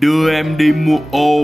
đưa em đi mua ô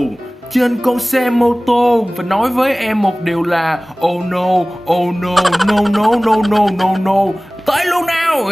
trên con xe mô tô. Và nói với em một điều là oh no oh no no no no no no no. Tới luôn nào?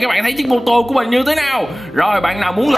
Các bạn thấy chiếc mô tô của mình như thế nào? Rồi, bạn nào muốn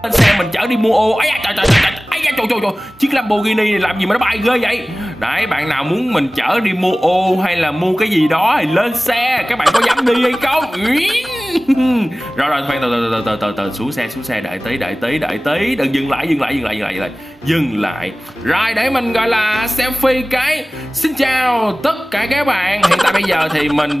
lên xe mình chở đi mua ô. Ấy trời trời trời ấy trời trời trời. Chiếc Lamborghini này làm gì mà nó bay ghê vậy? Đấy, bạn nào muốn mình chở đi mua ô hay là mua cái gì đó thì lên xe. Các bạn có dám đi hay không? Rồi rồi, khoan, từ từ từ từ từ từ, xuống xe xuống xe, đợi tí đợi tí đợi tí. Đừng dừng lại dừng lại dừng lại dừng lại dừng lại. Dừng lại. Rồi, để mình gọi là selfie cái. Xin chào tất cả các bạn. Hiện tại bây giờ thì mình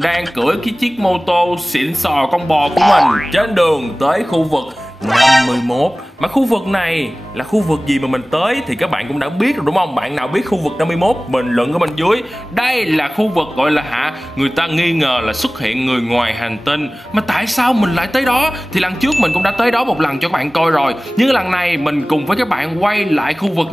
đang cưỡi cái chiếc mô tô xịn sò con bò của mình trên đường tới khu vực 51 Mà khu vực này là khu vực gì mà mình tới thì các bạn cũng đã biết rồi, đúng không? Bạn nào biết khu vực 51 bình luận ở bên dưới. Đây là khu vực gọi là hả? Người ta nghi ngờ là xuất hiện người ngoài hành tinh. Mà tại sao mình lại tới đó? Thì lần trước mình cũng đã tới đó một lần cho các bạn coi rồi. Nhưng lần này mình cùng với các bạn quay lại khu vực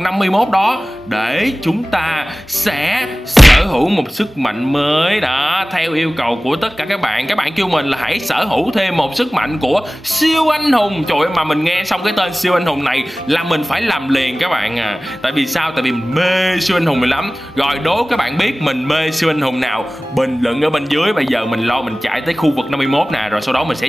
51 đó Để chúng ta sẽ sở hữu một sức mạnh mới. Đó, Theo yêu cầu của tất cả các bạn. Các bạn kêu mình là hãy sở hữu thêm một sức mạnh của siêu anh hùng. Trời rồi mà mình nghe xong cái tên siêu anh hùng này là mình phải làm liền các bạn à Tại vì sao? Tại vì mình mê siêu anh hùng này lắm Rồi đố các bạn biết mình mê siêu anh hùng nào Bình luận ở bên dưới Bây giờ mình lo mình chạy tới khu vực 51 nè, Rồi sau đó mình sẽ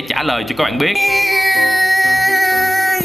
trả lời cho các bạn biết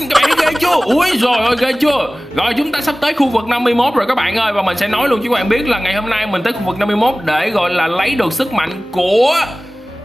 các bạn thấy ghê chưa? Ui rồi ơi, ghê chưa? Rồi chúng ta sắp tới khu vực 51 rồi các bạn ơi Và mình sẽ nói luôn cho các bạn biết là ngày hôm nay mình tới khu vực 51 Để gọi là lấy được sức mạnh của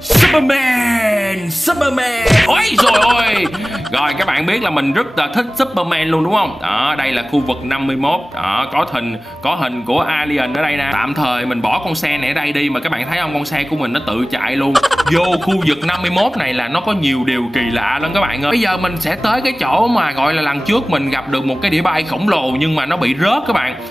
Superman Superman. Ôi rồi ôi Rồi, các bạn biết là mình rất là thích Superman luôn, đúng không? Đó, đây là khu vực 51 Đó, có hình có hình của Alien ở đây nè. Tạm thời mình bỏ con xe này ở đây đi Mà các bạn thấy không? Con xe của mình nó tự chạy luôn. Vô khu vực 51 này là nó có nhiều điều kỳ lạ lắm các bạn ơi. Bây giờ mình sẽ tới cái chỗ mà gọi là lần trước mình gặp được một cái đĩa bay khổng lồ Nhưng mà nó bị rớt các bạn.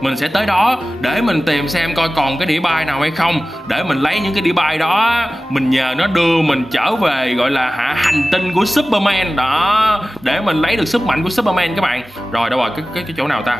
Mình sẽ tới đó để mình tìm xem coi còn cái đĩa bay nào hay không. Để mình lấy những cái đĩa bay đó, Mình nhờ nó đưa mình trở về gọi là hạ hành tinh của Superman. Đó để mình lấy được sức mạnh của Superman các bạn. Rồi đâu rồi cái cái, cái chỗ nào ta?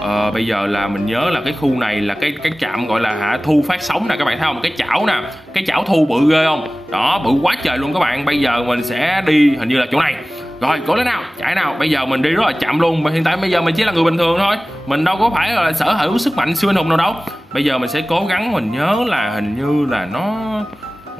Ờ, bây giờ là mình nhớ là cái khu này là cái cái trạm gọi là hạ thu phát sóng nè các bạn thấy không? Cái chảo nè cái chảo thu bự ghê không? Đó bự quá trời luôn các bạn. Bây giờ mình sẽ đi hình như là chỗ này. Rồi cố lên nào? Chạy nào? Bây giờ mình đi rất là chậm luôn. Mà hiện tại bây giờ mình chỉ là người bình thường thôi. Mình đâu có phải là sở hữu sức mạnh siêu anh hùng nào đâu. Bây giờ mình sẽ cố gắng mình nhớ là hình như là nó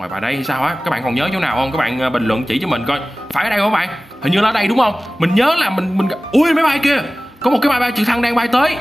ngoài bà đây hay sao á? Các bạn còn nhớ chỗ nào không? Các bạn à, bình luận chỉ cho mình coi. Phải ở đây không các bạn? Hình như là ở đây đúng không? Mình nhớ là mình mình ui máy bay kia. Có một cái máy bay trực thăng đang bay tới.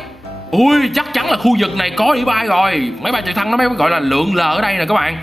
Ui, chắc chắn là khu vực này có đi bay rồi. Máy bay trực thăng nó mới gọi là lượng lờ ở đây nè các bạn.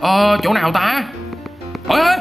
Ờ chỗ nào ta? Ơi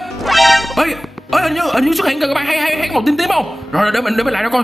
ơi ơi hình như hình như xuất hiện kìa các bạn. Hay hay hay một tím tím không? Rồi để mình để mình lại đâu coi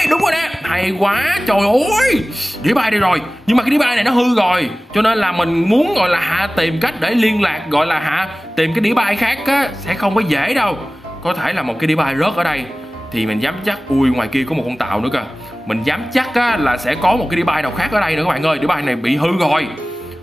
đấy đúng rồi nè hay quá. Trời ơi. Đĩa bay đây rồi. Nhưng mà cái đĩa bay này nó hư rồi. Cho nên là mình muốn gọi là hạ tìm cách để liên lạc gọi là hạ tìm cái đĩa bay khác á sẽ không có dễ đâu. Có thể là một cái đĩa bay rớt ở đây. Thì mình dám chắc ui ngoài kia có một con tàu nữa kìa. Mình dám chắc á, là sẽ có một cái đĩa bay nào khác ở đây nữa các bạn ơi. Đĩa bay này bị hư rồi.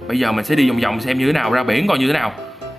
Bây giờ mình sẽ đi vòng vòng xem như thế nào ra biển coi như thế nào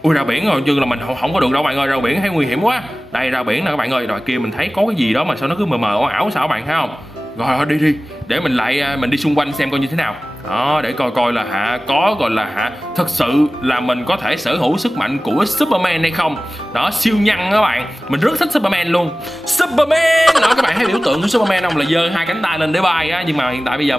ui ra biển rồi chứ là mình không, không có được đâu bạn ơi ra biển thấy nguy hiểm quá. Đây ra biển nè các bạn ơi rồi kia mình thấy có cái gì đó mà sao nó cứ mờ mờ ảo ảo sao các bạn thấy không? Rồi đi đi. Để mình lại à, mình đi xung quanh xem coi như thế nào. Đó để coi coi là hả có gọi là hả thật sự là mình có thể sở hữu sức mạnh của Superman hay không? Đó siêu nhân các bạn. Mình rất thích Superman luôn. Superman! Đó các bạn thấy biểu tượng của Superman không? Là giơ hai cánh tay lên để bay á nhưng mà hiện tại bây giờ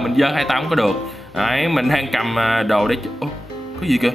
mình giơ hai tay không có được. Đấy mình đang cầm à, đồ để Ô, cái gì kìa?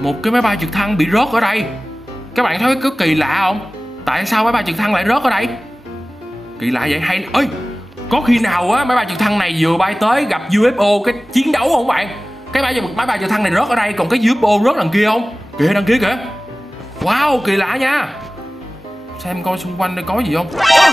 Một cái máy bay trực thăng bị rớt ở đây. Các bạn thấy có kỳ lạ không? Tại sao máy bay trực thăng lại rớt ở đây? Kỳ lạ vậy hay ơi có khi nào á máy bay trực thăng này vừa bay tới gặp UFO cái chiến đấu không bạn? Cái máy máy bay trực thăng này rớt ở đây còn cái UFO rớt đằng kia không? Kìa đằng kia kìa. Wow kỳ lạ nha. Xem coi xung quanh đây có gì không. À,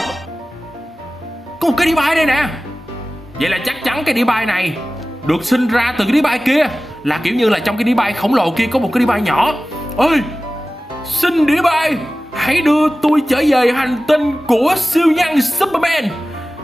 có một cái đi bay đây nè. Vậy là chắc chắn cái đi bay này được sinh ra từ cái đi bay kia là kiểu như là trong cái đĩa bay khổng lồ kia có một cái đĩa bay nhỏ. Ơi xin đĩa bay, hãy đưa tôi trở về hành tinh của siêu nhân Superman.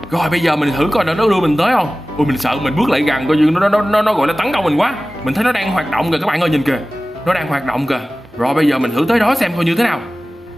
Rồi bây giờ mình thử coi nó đưa mình tới không? Ui mình sợ mình bước lại gần coi như nó nó nó nó gọi là tấn công mình quá. Mình thấy nó đang hoạt động kìa, các bạn ơi, nhìn kìa. Nó đang hoạt động kìa. Rồi bây giờ mình thử tới đó xem coi như thế nào.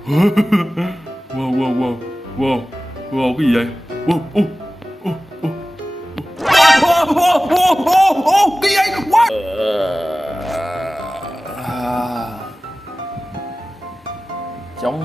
Wow wow wow wow wow, cái gì vậy? Wow uh.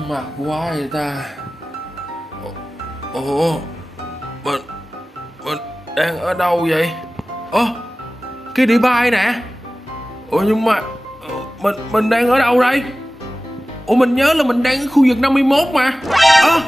Mạc quá vậy ta. Ồ mình mình đang ở đâu vậy? Ơ, cái địa bay nè. Ủa, nhưng mà ờ, mình mình đang ở đâu đây? Ủa, mình nhớ là mình đang ở khu vực 51 mà. Ơ,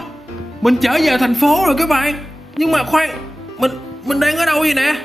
mình trở về thành phố rồi các bạn. Nhưng mà khoan, mình mình đang ở đâu vậy nè?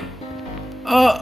Ờ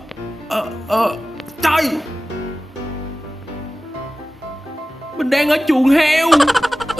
ờ ờ trời. Mình đang ở chuồng heo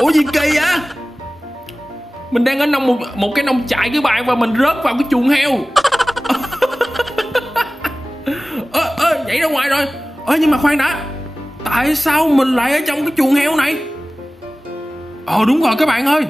ủa gì kỳ á mình đang ở nông một một cái nông trại các bạn và mình rớt vào cái chuồng heo. Ơ ơ nhảy ra ngoài rồi. Ơ nhưng mà khoan đã. Tại sao mình lại ở trong cái chuồng heo này? Ờ đúng rồi các bạn ơi.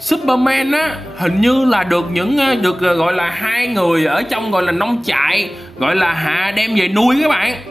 Superman á hình như là được những ờ, được ờ, gọi là hai người ở trong gọi là nông trại gọi là hạ đem về nuôi các bạn.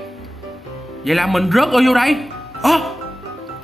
Vậy là mình rớt ở vô đây. Ơ à,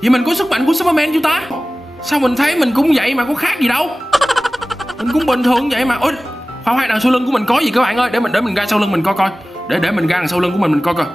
vậy mình có sức mạnh của Superman chưa ta sao mình thấy mình cũng vậy mà có khác gì đâu? Mình cũng bình thường vậy mà. Ôi khoan khoan đằng sau lưng của mình có gì các bạn ơi? Để mình để mình ra sau lưng mình coi coi. Để để mình ra đằng sau lưng của mình mình coi coi.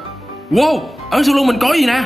Wow ở sau lưng mình có gì nè?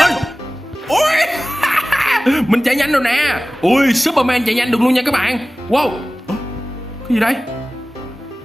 Ôi ôi mình chạy nhanh rồi nè. Ui superman chạy nhanh được luôn nha các bạn. Wow. Cái gì đây?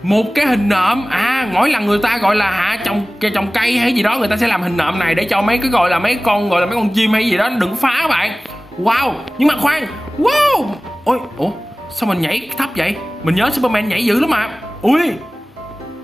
Một cái hình nộm. À mỗi lần người ta gọi là hạ trồng trồng cây hay gì đó người ta sẽ làm hình nộm này để cho mấy cái gọi là mấy con gọi là mấy con chim hay gì đó đừng phá các bạn wow, nhưng mà khoan. Wow. Ôi, ủa, sao mình nhảy thấp vậy? Mình nhớ superman nhảy dữ lắm mà. Ui,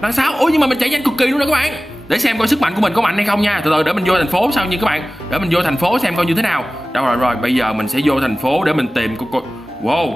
làm sao? Ui, nhưng mà mình chạy nhanh cực kỳ luôn nè các bạn. Để xem coi sức mạnh của mình có mạnh hay không nha. Từ từ, để mình vô thành phố sao như các bạn. Để mình vô thành phố xem coi như thế nào. Đâu rồi rồi, bây giờ mình sẽ vô thành phố để mình tìm coi coi. Wow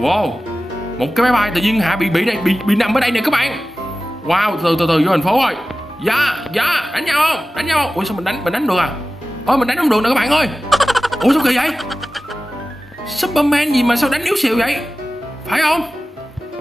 wow. Một cái máy bay tự nhiên hạ bị bị đây, bị bị nằm ở đây nè các bạn. Wow, từ từ từ, vô thành phố rồi dạ dạ đánh nhau không? Đánh nhau không? Ui, sao mình đánh mình đánh được à? Ôi, mình đánh không được nè các bạn ơi ủa sao kỳ vậy? Superman gì mà sao đánh yếu xìu vậy? Phải không?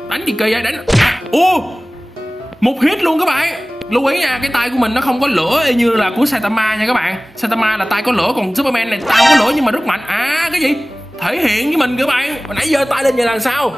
Đánh gì kỳ vậy? Đánh à, ô! Một hit luôn các bạn. Lưu ý nha cái tay của mình nó không có lửa y như là của Saitama nha các bạn. Saitama là tay có lửa còn Superman này tay có lửa nhưng mà rất mạnh. À cái gì? Thể hiện với mình các bạn. Hồi nãy giơ tay lên vậy là sao?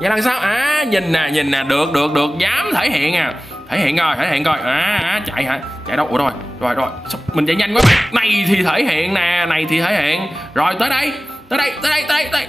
Vậy là sao? À nhìn nè nhìn nè được được được. Dám thể hiện à thể hiện rồi thể hiện coi. À, à chạy hả? Chạy đâu? Ủa rồi rồi rồi. Mình chạy nhanh quá. Này thì thể hiện nè này thì thể hiện. Rồi tới đây tới đây tới đây tới đây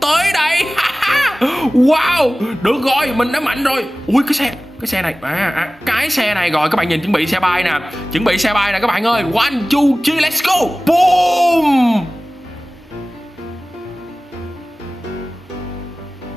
tới đây. Wow được rồi mình đã mạnh rồi. Ui cái xe cái xe này à, à, cái xe này rồi các bạn nhìn chuẩn bị xe bay nè. Chuẩn bị xe bay nè các bạn ơi. One two three let's go. Boom.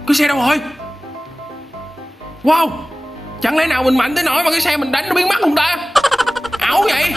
Cái xe đâu rồi? Wow chẳng lẽ nào mình mạnh tới nỗi mà cái xe mình đánh nó biến mất không ta? Ảo vậy.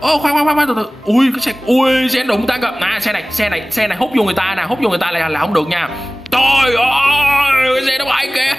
Ô khoan khoan khoan từ từ. Ui cái xe ui xe đụng ta gặp, nè xe này xe này xe này hút vô người ta nè hút vô người ta là là không được nha. Trời ơi cái xe nó bay kìa.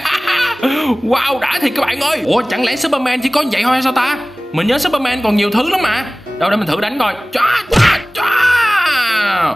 Wow đã thì các bạn ơi. Ủa chẳng lẽ superman chỉ có vậy thôi hay sao ta? Mình nhớ superman còn nhiều thứ lắm mà. Đâu để mình thử đánh coi. Chó chó chó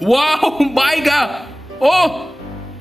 wow bay kìa. Ô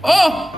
ô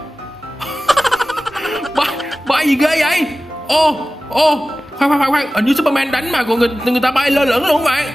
bay bay gì ghê vậy? Ô ô khoan khoan khoan khoan. Hình như superman đánh mà còn người người ta bay lơ lửng luôn các bạn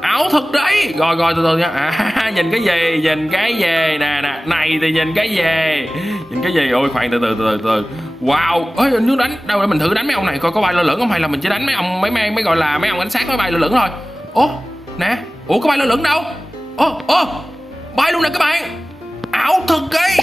ảo thật đấy. Rồi rồi từ từ nha. À, nhìn cái gì? Nhìn cái gì? Nè nè này thì nhìn cái gì? Nhìn cái gì? Ôi khoan từ từ từ từ wow. Ơi như đánh đâu để mình thử đánh mấy ông này coi có bay lơ lửng không? Hay là mình chỉ đánh mấy ông mấy mấy, mấy gọi là mấy ông cảnh sát mới bay lơ lửng thôi. Ố nè. Ủa có bay lơ lửng đâu? Ô ô bay luôn nè các bạn ảo thực ấy.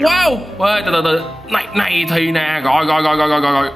Wow. Ê từ từ từ. Này này thì nè gọi gọi gọi gọi gọi gọi,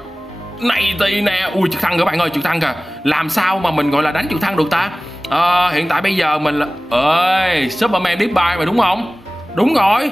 này thì nè. Ui trực thăng các bạn ơi trực thăng kìa. Làm sao mà mình gọi là đánh trực thăng được ta? À, hiện tại bây giờ mình là ơi superman biết bay mà đúng không? Đúng rồi.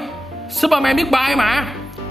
Superman biết bay mà.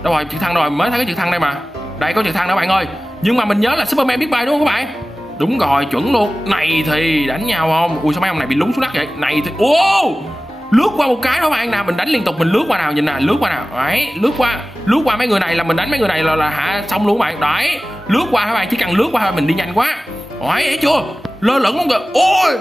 Đâu rồi trực thăng rồi mới thấy cái trực thăng đây mà. Đây có trực thăng đó bạn ơi. Nhưng mà mình nhớ là superman biết bay đúng không các bạn? Đúng rồi chuẩn luôn. Này thì đánh nhau không? Ui sao mấy ông này bị lún xuống đất vậy? Này thì ô lướt qua một cái đó bạn nào mình đánh liên tục mình lướt qua nào nhìn nè lướt qua nào. Đấy lướt qua lướt qua mấy người này là mình đánh mấy người này là, là hạ xong luôn bạn. Đấy lướt qua các bạn? Chỉ cần lướt qua thôi mình đi nhanh quá. Đấy thấy chưa? Lơ lửng không kìa. Ôi!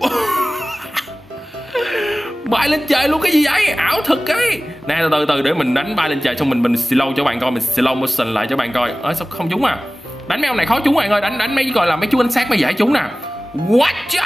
Bay lên trời luôn cái gì vậy? Ảo thực cái. Nè từ từ từ để mình đánh bay lên trời xong mình mình slow cho bạn coi mình slow motion lại cho bạn coi. Ơ sao không trúng à? Đánh mấy ông này khó trúng bạn ơi đánh đánh mấy gọi là mấy chú ánh sát mới dễ trúng nè what? Cha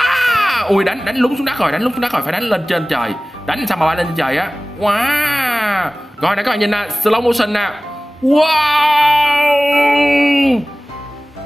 ui, đánh đánh lúng xuống đất rồi đánh lúng xuống đất rồi phải đánh lên trên trời. Đánh sao mà bay lên trên trời á? Wow! Rồi nè, các bạn nhìn nè, slow motion nè. Wow!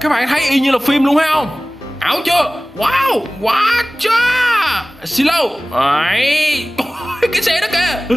Các bạn thấy y như là phim luôn hay không? Ảo chưa? Wow! What? Cha silo đấy cái xe đó kìa.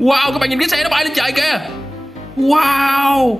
Wow, các bạn nhìn cái xe nó bay lên trời kìa. Wow!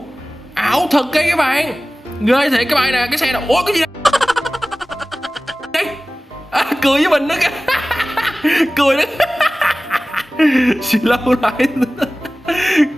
Ảo thật kìa các bạn. Ghê thiệt các bạn nè, cái xe nào ủa, cái gì đây? À, cười với mình nữa kìa cười đó. Lâu lại.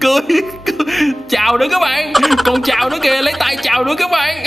Cười, cười. Chào nữa các bạn. Còn chào nữa kìa. Lấy tay chào nữa các bạn.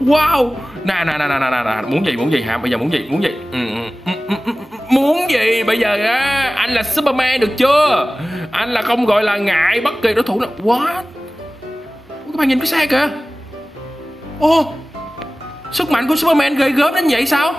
Wow. Nè nè nè nè nè nè muốn gì muốn gì hả? Bây giờ muốn gì muốn gì? Ừ ừ ừ, ừ, ừ, ừ, muốn gì? Bây giờ á anh là superman được chưa? Anh là không gọi là ngại bất kỳ đối thủ nào. Quá. các bạn nhìn cái xe kìa. Ô sức mạnh của superman ghê gớm đến vậy sao?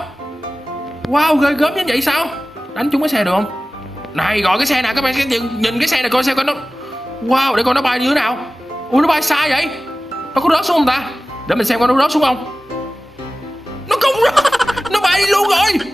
Wow ghê gớm đến vậy sao? Đánh trúng cái xe được không? Này gọi cái xe nào các bạn nhìn, nhìn cái xe này coi xe coi nó wow để coi nó bay như thế nào. Ui nó bay xa vậy? Nó có rớt xuống không ta? Để mình xem coi nó rớt xuống không. Nó không rớt nó bay đi luôn rồi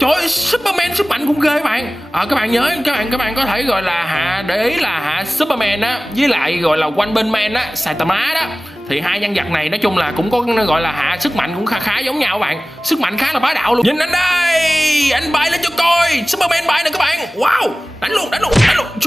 trời ơi superman sức mạnh cũng ghê các bạn. À, các bạn nhớ các bạn các bạn có thể gọi là hạ để ý là hạ superman á với lại gọi là quanh bên man á saitama đó. Thì hai nhân vật này nói chung là cũng có gọi là hạ sức mạnh cũng khá khá giống nhau các bạn. Sức mạnh khá là bá đạo luôn. Nhìn anh đây anh bay lên cho coi. Superman bay nè các bạn. Wow đánh luôn đánh luôn đánh luôn.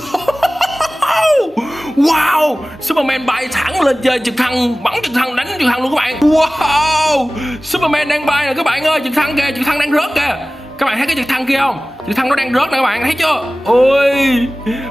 Wow superman bay thẳng lên chơi trực thăng bắn trực thăng đánh trực thăng luôn các bạn. Wow superman đang bay nè các bạn ơi. Trực thăng kìa trực thăng đang rớt kìa các bạn thấy cái trực thăng kia không? Trực thăng nó đang rớt nè các bạn, thấy chưa? Ôi,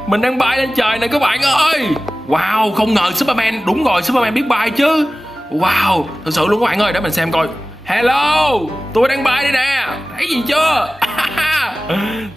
mình đang bay lên trời nè các bạn ơi. Wow, không ngờ superman, đúng rồi, superman biết bay chứ. Wow, thật sự luôn các bạn ơi, để mình xem coi. Hello, tôi đang bay đây nè. Thấy gì chưa?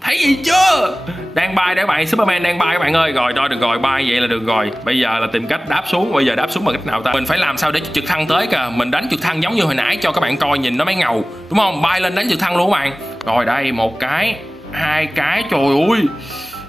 Thấy gì chưa? Đang bay đấy bạn, superman đang bay các bạn ơi. Rồi, thôi, được rồi, bay vậy là được rồi. Bây giờ là tìm cách đáp xuống, bây giờ đáp xuống bằng cách nào ta? Mình phải làm sao để trực thăng tới kìa. Mình đánh trực thăng giống như hồi nãy cho các bạn coi nhìn nó mới ngầu, đúng không? Bay lên đánh trực thăng luôn các bạn rồi đây, một cái, hai cái, trời ơi.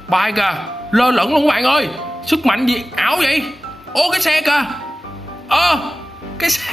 Bay kìa, lơ lửng luôn các bạn ơi. Sức mạnh gì, ảo vậy? Ô, cái xe kìa. Ơ cái xe.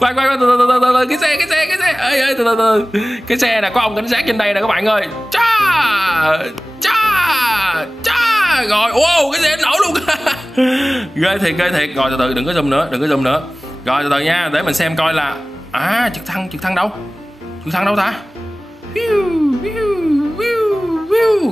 Quay quay quay, từ từ từ từ cái xe cái xe cái xe. Ơi ơi từ từ từ. Cái xe này có ông cảnh sát trên đây nè các bạn ơi. Cha cha cha. Rồi, wow, cái xe nổ luôn. Ghê thiệt ghê thiệt. Rồi, từ từ, đừng có zoom nữa, đừng có zoom nữa. Rồi, từ từ nha, để mình xem coi là à trực thăng trực thăng đâu? Trực thăng đâu ta?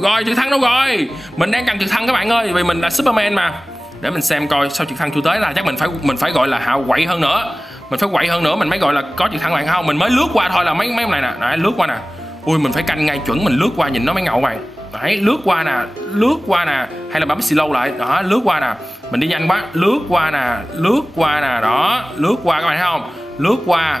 Rồi trực thăng đâu rồi? Mình đang cần trực thăng các bạn ơi, vì mình là superman mà. Để mình xem coi sau trực thăng chưa tới là chắc mình phải mình phải gọi là hào quậy hơn nữa. Mình phải quậy hơn nữa, mình mới gọi là có trực thăng bạn không? Mình mới lướt qua thôi là mấy mấy này nè. Đấy, lướt qua nè. Ui, mình phải canh ngay chuẩn, mình lướt qua nhìn nó mới ngầu bạn. Đấy, lướt qua nè, lướt qua nè. Hay là bấm slow lại. Đó, lướt qua nè. Mình đi nhanh quá. Lướt qua nè, lướt qua nè. Đó, lướt qua các bạn thấy không? Lướt qua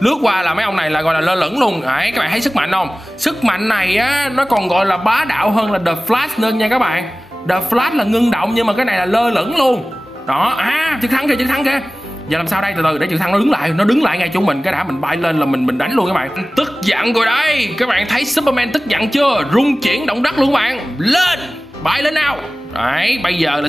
lướt qua là mấy ông này là gọi là lơ lửng luôn. Đấy, các bạn thấy sức mạnh không? Sức mạnh này á, nó còn gọi là bá đạo hơn là the flash nữa nha các bạn. The flash là ngưng động nhưng mà cái này là lơ lửng luôn. Đó à chữ thắng kìa chữ thắng kìa. Giờ làm sao đây? Từ từ, để chữ thăng nó đứng lại, nó đứng lại ngay chỗ mình. Cái đã, mình bay lên là mình mình đánh luôn các bạn. Tức giận rồi đây. Các bạn thấy superman tức giận chưa? Rung chuyển động đất luôn các bạn. Lên, bay lên nào. Đấy, bây giờ là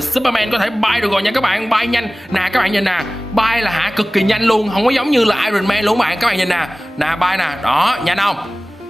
Superman có thể bay được rồi nha. Các bạn Bay nhanh, nè các bạn nhìn nè. Bay là hả? Cực kỳ nhanh luôn. Không có giống như là Iron Man luôn các bạn. Các bạn nhìn nè, nè bay nè, đó, nhanh không?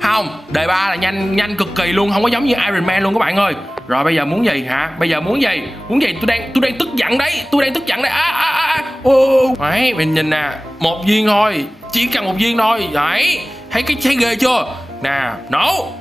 Không, đề ba là nhanh nhanh cực kỳ luôn. Không có giống như Iron Man luôn các bạn ơi. Rồi bây giờ muốn gì hả, bây giờ muốn gì? Muốn gì, tôi đang tôi đang tức giận đấy. Tôi đang tức giận đấy, à à à. à. Ô. Đấy, mình nhìn nè, một viên thôi. Chỉ cần một viên thôi, đấy. Thấy cái thấy ghê chưa? Nè, nổ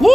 Ui,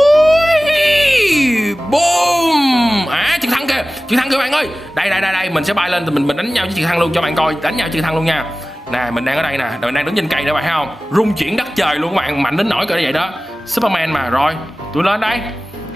à trực thăng kìa bạn ơi. Đây đây đây đây, mình sẽ bay lên, thì mình mình đánh nhau với chị thăng luôn. Cho bạn coi, đánh nhau chị thăng luôn nha. Nè, mình đang ở đây nè. Mình đang đứng trên cây nữa, bạn thấy không? Rung chuyển đất trời luôn các bạn. Mạnh đến nỗi cỡ vậy đó. Superman mà. Rồi tôi lên đây.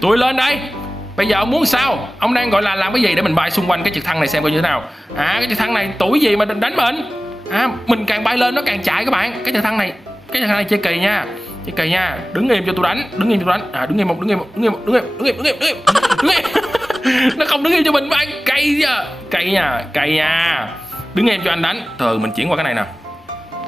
Tôi lên đây. Bây giờ ông muốn sao? Ông đang gọi là làm cái gì để mình bay xung quanh cái trực thăng này xem coi như thế nào. À cái trực thăng này tuổi gì mà đánh mình? À mình càng bay lên nó càng chạy các bạn. Cái trực thăng này, cái trực thăng này chơi kỳ nha. Chơi kỳ nha. Đứng im cho tôi đánh, đứng im cho tôi đánh. À đứng im một đứng im một đứng im một đứng im đứng im đứng im đứng im đứng im nó không đứng im cho mình mà anh cay nha. Cay nha cay nha. Đứng em cho anh đánh. Từ mình chuyển qua cái này nè.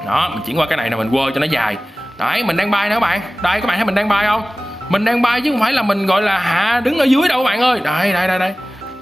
Đó mình chuyển qua cái này nè mình quơ cho nó dài. Đấy mình đang bay nè các bạn. Đây các bạn thấy mình đang bay không? Mình đang bay chứ không phải là mình gọi là hạ đứng ở dưới đâu các bạn ơi. Đây đây đây đây.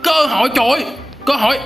Cơ hội trời cơ hội.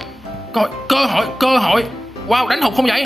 Cơ, cơ hội cơ hội. Wow đánh hụt không vậy?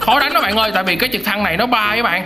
Khó đánh đó bạn ơi tại vì cái trực thăng này nó bay các bạn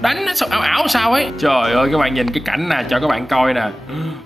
đánh nó ảo ảo sao ấy? Trời ơi, các bạn nhìn cái cảnh nè, cho các bạn coi nè.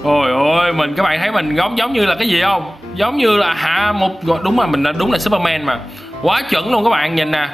Ôi ôi, mình, các bạn thấy mình giống giống như là cái gì không? Giống như là hạ một đúng mà, mình là đúng là superman mà. Quá chuẩn luôn các bạn nhìn nè.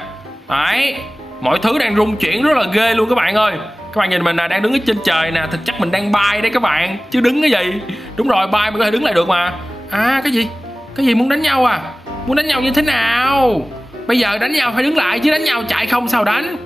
Đấy, mọi thứ đang rung chuyển rất là ghê luôn các bạn ơi. Các bạn nhìn mình là đang đứng ở trên trời nè, thực chất mình đang bay đấy các bạn. Chứ đứng cái gì? Đúng rồi, bay mình có thể đứng lại được mà. À cái gì? Cái gì, muốn đánh nhau à? Muốn đánh nhau như thế nào? Bây giờ đánh nhau phải đứng lại chứ đánh nhau chạy không sao đánh.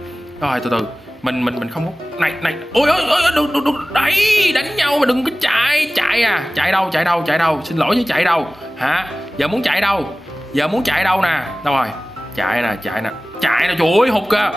Rồi, từ từ mình mình mình không có này này, ôi ôi ôi đừng đừng đừng, đấy, đánh nhau mà đừng có chạy chạy à chạy đâu chạy đâu chạy đâu, xin lỗi chứ chạy đâu. Hả? Giờ muốn chạy đâu? Giờ muốn chạy đâu nè? Đâu rồi? Chạy nè chạy nè chạy nè chuỗi hụt kìa.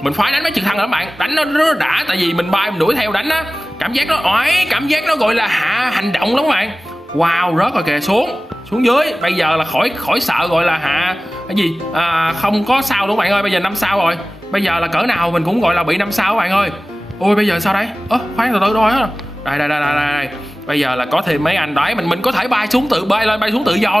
Mình phải đánh mấy trực thăng lắm các bạn, đánh nó rất đã, tại vì mình bay mình đuổi theo đánh á. Cảm giác nó ỏi cảm giác nó gọi là hạ hành động lắm các bạn. Wow, rớt rồi kìa, xuống xuống dưới. Bây giờ là khỏi khỏi sợ gọi là hạ cái gì? À, không có sao luôn bạn ơi. Bây giờ năm sao rồi. Bây giờ là cỡ nào mình cũng gọi là bị năm sao các bạn ơi. Ôi bây giờ sao đấy? Ơ khoan từ từ đâu hết đây đây đây đây đây bây giờ là có thêm mấy anh đấy. Mình mình có thể bay xuống tự bay lên bay xuống tự do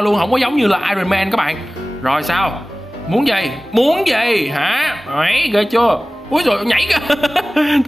luôn. Không có giống như là Iron Man các bạn. Rồi sao? Muốn gì? Muốn gì? Hả? Ấy ghê chưa? Ui rồi nhảy kìa.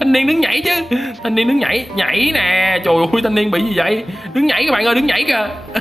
Thanh niên đứng nhảy chứ. Thanh niên đứng nhảy nhảy nè. Trời ơi, thanh niên bị gì vậy? Đứng nhảy các bạn ơi, đứng nhảy kìa.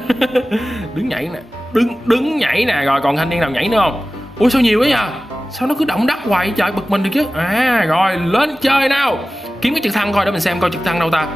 Đứng nhảy nè. Đứng đứng nhảy nè. Rồi còn thanh niên nào nhảy nữa không? Ui, sao nhiều quá nha sao nó cứ động đất hoài trời? Bực mình được chứ. À rồi, lên chơi nào. Kiếm cái trực thăng coi để mình xem coi trực thăng đâu ta.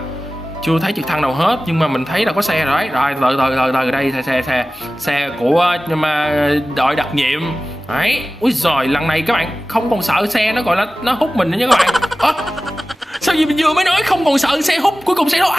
Chưa thấy trực thăng nào hết, nhưng mà mình thấy là có xe rồi đấy. Rồi, từ từ từ từ đây, xe xe xe. Xe của, nhưng mà đội đặc nhiệm đấy. Ui rồi lần này các bạn không còn sợ xe nó gọi là nó hút mình nữa nha các bạn. À, sao gì mình vừa mới nói không còn sợ xe hút cuối cùng xe nó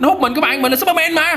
nó hút mình các bạn mình là superman mà.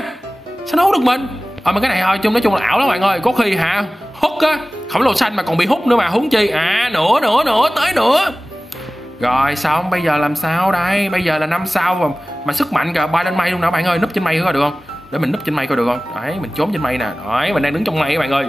Sao nó hút được mình? À mà cái này thôi chung nói chung là ảo lắm bạn ơi. Có khi hả hút á khổng lồ xanh mà còn bị hút nữa mà huống chi. À nữa nữa nữa tới nữa rồi xong bây giờ làm sao đây? Bây giờ là năm sau mà, mà sức mạnh cả bay lên mây luôn nè bạn ơi. Núp trên mây rồi được không? Để mình núp trên mây coi được không? Đấy mình trốn trên mây nè. Đấy mình đang đứng trong mây các bạn ơi.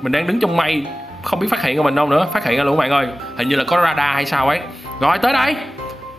Mình đang đứng trong mây. Không biết phát hiện của mình đâu nữa. Phát hiện ra luôn các bạn ơi. Hình như là có radar hay sao ấy. Rồi tới đây.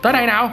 Tới đây nào.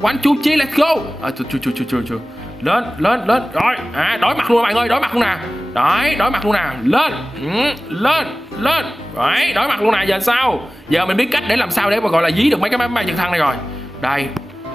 Quán chú chi let's go. À, chưa chưa chưa chưa chưa lên lên lên. Rồi à đổi mặt luôn bạn ơi. Đổi mặt luôn nè. Đấy đổi mặt luôn nè. Lên. Ừ, lên lên. Đấy đổi mặt luôn nè. Giờ sao? Giờ mình biết cách để làm sao để mà gọi là dí được mấy cái máy bay trực thăng này rồi. Đây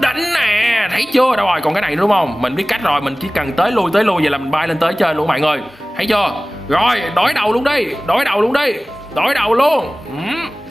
đánh nè thấy chưa? Đâu rồi còn cái này đúng không? Mình biết cách rồi mình chỉ cần tới lui tới lui vậy là mình bay lên tới trên luôn bạn ơi. Thấy chưa? Rồi đổi đầu luôn đi đổi đầu luôn đi đổi đầu luôn. Ừ,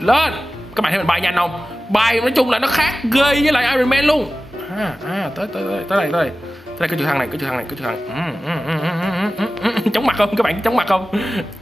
lên. Các bạn thấy mình bay nhanh không? Bay nói chung là nó khác ghê với lại Iron Man luôn. À, à tới tới tới tới đây tới đây. Đây cái chữ thằng này cái chữ thằng này cái chữ thằng này. Chống mặt không? Các bạn chống mặt không?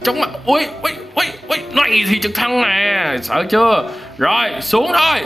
Chống mặt. Ui ui ui ui này thì trực thăng nè. Sợ chưa? Rồi xuống thôi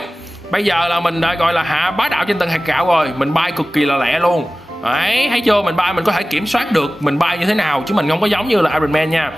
bây giờ là mình đã gọi là hạ bá đạo trên tầng hạt gạo rồi. Mình bay cực kỳ là lẹ luôn. Đấy thấy chưa? Mình bay mình có thể kiểm soát được mình bay như thế nào chứ mình không có giống như là Iron Man nha.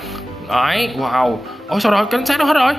Đấy wow. Ôi sao rồi? Cảnh sát đâu hết rồi?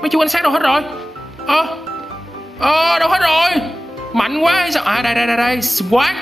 Mấy chú cảnh sát đâu hết rồi? Ơ ơ đâu hết rồi? Mạnh quá hay sao? À đây đây đây đây. Squat.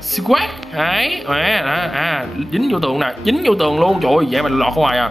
Squat. Đấy à, à, à. Dính vô tường nè dính vô tường luôn. Trời ơi vậy mà lọt ngoài à.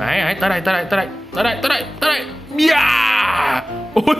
Đấy, đấy tới đây tới đây tới đây tới đây tới đây tới đây. Yeah! Ui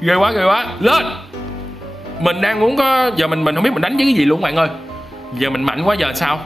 ghê quá ghê quá. Lên. Mình đang muốn có, giờ mình mình không biết mình đánh với cái gì luôn, bạn ơi. Giờ mình mạnh quá, giờ sao?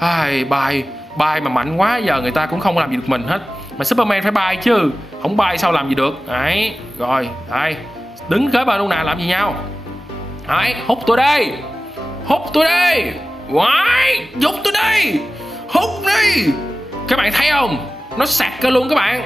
Ai bay bay mà mạnh quá, giờ người ta cũng không làm gì được mình hết. Mà superman phải bay chứ, không bay sao làm gì được. Đấy, rồi đây đứng kế bên luôn nè, làm gì nhau? Đấy hút tôi đây hút tôi đây Quái giúp tôi đây Hút đi. Các bạn thấy không? Nó sạc cơ luôn các bạn.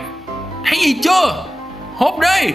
Thấy gì chưa? Hút đi.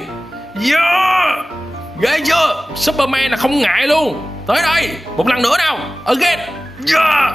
Yeah Ghê chưa? Superman là không ngại luôn. Tới đây Một lần nữa nào. Again Yeah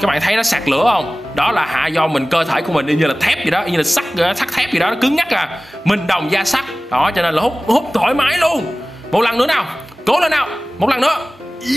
các bạn thấy nó sạc lửa không? Đó là hạ do mình cơ thể của mình như là thép gì đó như là sắt sắt thép gì đó nó cứng nhắc à. Mình đồng da sắt. Đó cho nên là hút hút thoải mái luôn. Một lần nữa nào. Cố lên nào. Một lần nữa.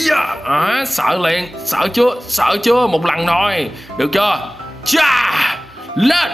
Yeah. à, sợ liền. Sợ chưa? Sợ chưa? Một lần thôi. Được chưa? Cha lên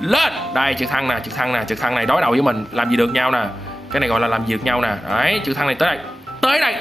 lên. Đây trực thăng nè trực thăng nè trực thăng này đối đầu với mình. Làm gì được nhau nè? Cái này gọi là làm gì được nhau nè? Đấy trực thăng này tới đây. Tới đây.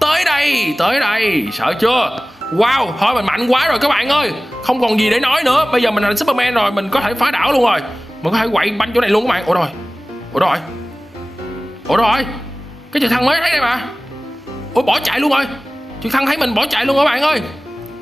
Tới đây tới đây. Sợ chưa? Wow thôi mình mạnh quá rồi các bạn ơi. Không còn gì để nói nữa. Bây giờ mình là superman rồi mình có thể phá đảo luôn rồi. Mình có thể quậy banh chỗ này luôn các bạn. Ủa rồi? Ủa rồi? Ủa rồi? Cái trực thăng mới thấy đây mà. Ủa bỏ chạy luôn rồi. Trực thăng thấy mình bỏ chạy luôn các bạn ơi.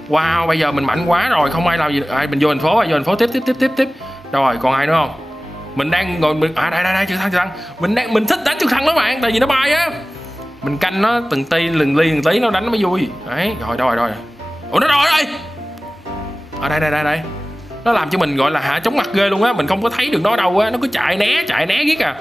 Wow bây giờ mình mạnh quá rồi. Không ai làm gì được. À, mình vô thành phố rồi vô thành phố. Tiếp tiếp tiếp tiếp tiếp rồi còn ai nữa không? Mình đang ngồi, mình à đây đây đây trực thăng trực thăng. Mình đang mình thích đánh trực thăng đó bạn, tại vì nó bay á. Mình canh nó từng ti, lần ly từng tí nó đánh nó mới vui. Đấy, rồi rồi rồi. Ủa, nó rồi đây ở đây đây đây đây. Nó làm cho mình gọi là hạ chống mặt ghê luôn á. Mình không có thấy được nó đâu á. Nó cứ chạy né chạy né ghét à.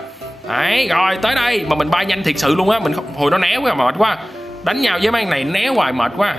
Đấy, rồi, tới đây. Mà mình bay nhanh thiệt sự luôn á. Mình không hồi nó né quá, mệt quá. Đánh nhau với mấy này né hoài mệt quá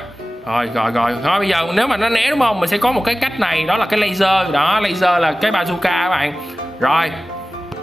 rồi rồi rồi. Thôi, bây giờ nếu mà nó né, đúng không? Mình sẽ có một cái cách này, đó là cái laser. Đó, laser là cái bazooka các bạn. Rồi.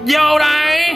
Vô đây.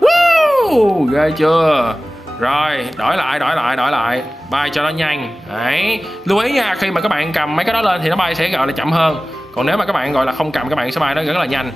Woo! ghê chưa? Rồi, đổi lại đổi lại đổi lại. Bay cho nó nhanh. Đấy. Lưu ý nha, khi mà các bạn cầm mấy cái đó lên thì nó bay sẽ gọi là chậm hơn. Còn nếu mà các bạn gọi là không cầm, các bạn sẽ bay nó rất là nhanh.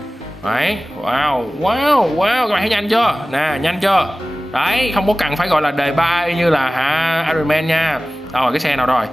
Đấy. Wow wow wow. Các bạn thấy nhanh chưa? Nè, nhanh chưa? Đấy, không có cần phải gọi là đề bay như là, hả, Iron Man nha. Đâu rồi, cái xe nào rồi?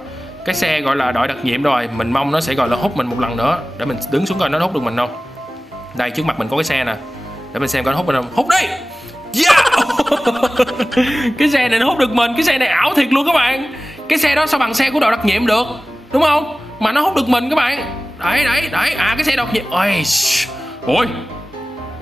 Cái xe gọi là đội đặc nhiệm rồi, mình mong nó sẽ gọi là hút mình một lần nữa, để mình đứng xuống coi nó hút được mình không. Đây, trước mặt mình có cái xe nè. Để mình xem coi nó hút mình không. Hút đi! Yeah! cái xe này nó hút được mình, cái xe này ảo thiệt luôn các bạn. Cái xe đó sao bằng xe của đội đặc nhiệm được, đúng không? Mà nó hút được mình các bạn. Đấy đấy đấy. À cái xe đặc nhiệm. Ôi ôi.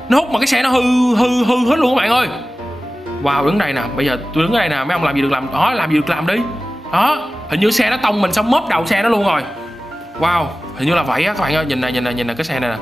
Nó hút mà cái xe nó hư hư hư hết luôn các bạn ơi. Wow, đứng đây nè. Bây giờ tôi đứng ở đây nè, mấy ông làm gì được làm đó, làm gì được làm đi. Đó hình như xe nó tông mình xong mớp đầu xe nó luôn rồi. Wow hình như là vậy á các bạn ơi. Nhìn nè nhìn nè nhìn nè cái xe này nè.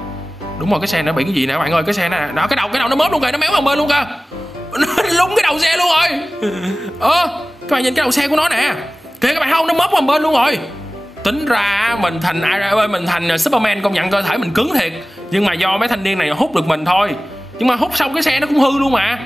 Đúng rồi cái xe nó bị cái gì nè các bạn ơi cái xe này đó cái đầu cái đầu nó mớp luôn kìa nó méo vào bên luôn kìa. Lúng cái đầu xe luôn rồi. Ơ các bạn nhìn cái đầu xe của nó nè. Kìa các bạn không? Nó mớp vào bên luôn rồi. Tính ra mình thành ơi mình thành superman công nhận cơ thể mình cứng thiệt. Nhưng mà do mấy thanh niên này hút được mình thôi. Nhưng mà hút xong cái xe nó cũng hư luôn mà.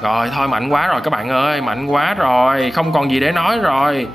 Rồi thôi mạnh quá rồi các bạn ơi mạnh quá rồi. Không còn gì để nói rồi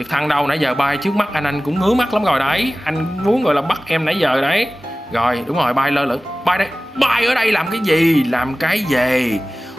trực thăng đâu? Nãy giờ bay trước mắt anh anh cũng ngứa mắt lắm rồi đấy. Anh muốn gọi là bắt em nãy giờ đấy. Rồi đúng rồi bay lơ lửng. Bay đây. Bay ở đây làm cái gì? Làm cái gì?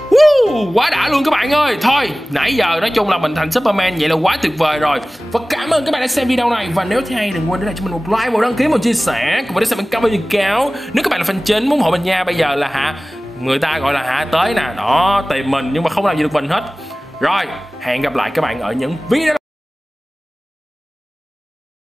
Woo, quá đã luôn các bạn ơi. Thôi nãy giờ nói chung là mình thành Superman Vậy là quá tuyệt vời rồi. Và cảm ơn các bạn đã xem video này. Và nếu thấy hay đừng quên để lại cho mình một like, một đăng ký, một chia sẻ. Cùng với xem mình cảm ơn cao Nếu các bạn là fan chính muốn ủng hộ mình nha Bây giờ là hả? Người ta gọi là hả? Tới nè. Đó tìm mình. Nhưng mà không làm gì được mình hết. Rồi hẹn gặp lại các bạn ở những video